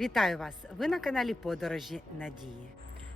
Вітаю вас! Ви на каналі Подорожі Надії.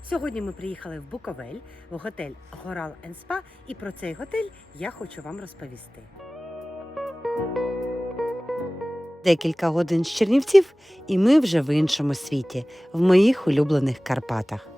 Сьогодні ми приїхали в Буковель в готель Горал Спа і про цей готель я хочу вам розповісти. Декілька годин з Чернівців, і ми вже в іншому світі, в моїх улюблених Карпатах.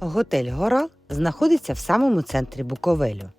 Готель Горал знаходиться в самому центрі Буковелю.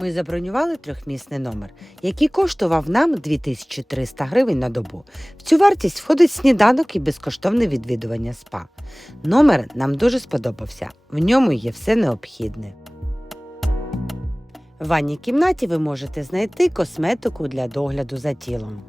Ми забронювали трьохмісний номер, який коштував нам 2300 гривень на добу. В цю вартість входить сніданок і безкоштовне відвідування спа. Номер нам дуже сподобався. В ньому є все необхідне. В ванній кімнаті ви можете знайти косметику для догляду за тілом.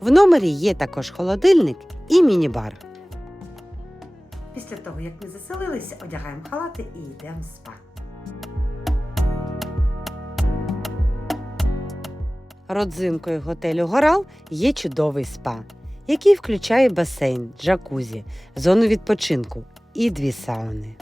В номері є також холодильник і міні-бар. Після того, як ми заселилися, одягаємо халати і йдемо в спа. Родзинкою готелю Горал є чудовий спа, який включає басейн, джакузі, зону відпочинку і дві сауни.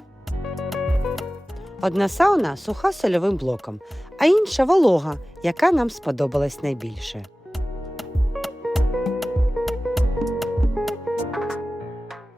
Одна сауна суха сольовим блоком, а інша волога, яка нам сподобалась найбільше.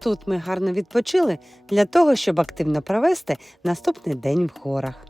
Тут ми гарно відпочили для того, щоб активно провести наступний день в горах.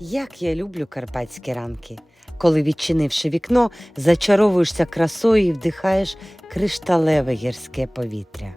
Як я люблю карпатські ранки, коли, відчинивши вікно, зачаровуєшся красою і вдихаєш кришталеве гірське повітря.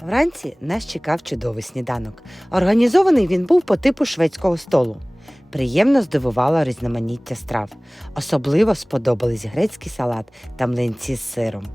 Вранці нас чекав чудовий сніданок. Організований він був по типу шведського столу. Приємно здивувало різноманіття страв. Особливо сподобались грецький салат та млинці з сиром.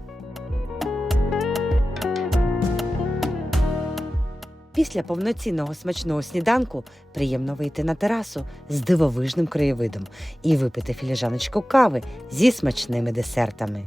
Після повноцінного смачного сніданку приємно вийти на терасу з дивовижним краєвидом і випити філіжаночку кави зі смачними десертами.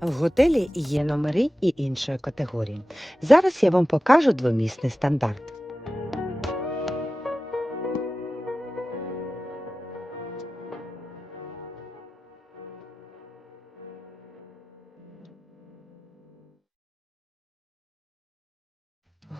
В готелі є номери і іншої категорії. Зараз я вам покажу двомісний стандарт.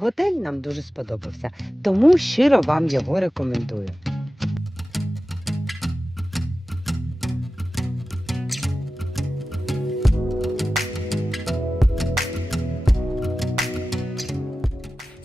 Готель нам дуже сподобався, тому щиро вам його рекомендую.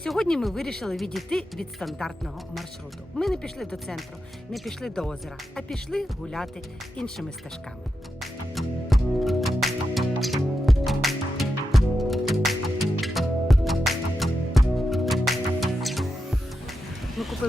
Сьогодні ми вирішили відійти від стандартного маршруту. Ми не пішли до центру, не пішли до озера, а пішли гуляти іншими стежками.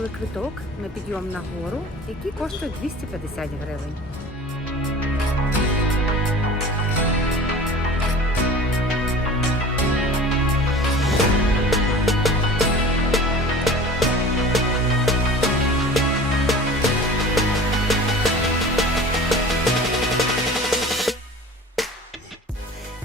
Купили квиток на підйом на гору, який коштує 250 гривень.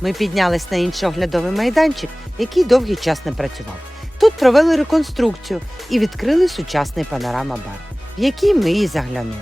Ми піднялись на інший оглядовий майданчик, який довгий час не працював. Тут провели реконструкцію і відкрили сучасний панорама-бар, в який ми і заглянули.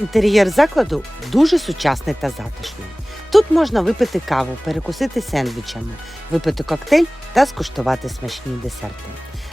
Інтер'єр закладу дуже сучасний та затишний. Тут можна випити каву, перекусити сендвічами, випити коктейль та скуштувати смачні десерти.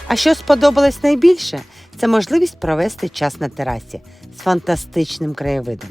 А що сподобалось найбільше, це можливість провести час на терасі з фантастичним краєвидом.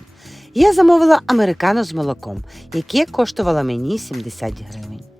Я замовила американо з молоком, яке коштувало мені 70 гривень.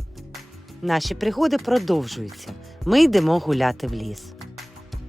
Наші пригоди продовжуються. Ми йдемо гуляти в ліс.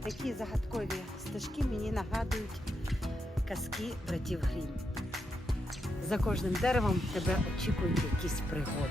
Такі загадкові стежки мені нагадують казки братів Грім. За кожним деревом тебе очікують якісь пригоди.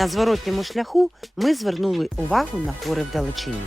На зворотньому шляху ми звернули увагу на гори вдалечині.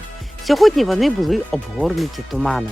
Сьогодні вони були обгорнуті туманом.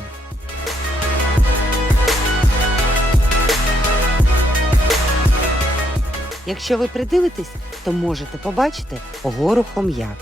Якщо ви придивитесь, то можете побачити гору Хом'як.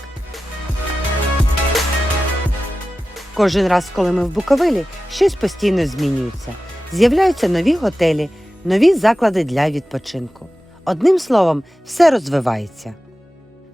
Кожен раз, коли ми в Буковелі, щось постійно змінюється. З'являються нові готелі, нові заклади для відпочинку. Одним словом, все розвивається.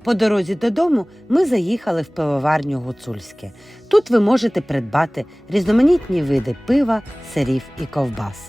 По дорозі додому ми заїхали в пивоварню Гуцульське. Тут ви можете придбати різноманітні види пива, сирів і ковбас.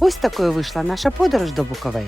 Ось такою вийшла наша подорож до Буковелю.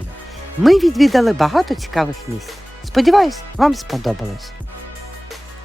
Ми відвідали багато цікавих місць. Сподіваюсь, вам сподобалось.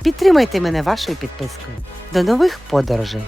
Підтримайте мене вашою підпискою. До нових подорожей!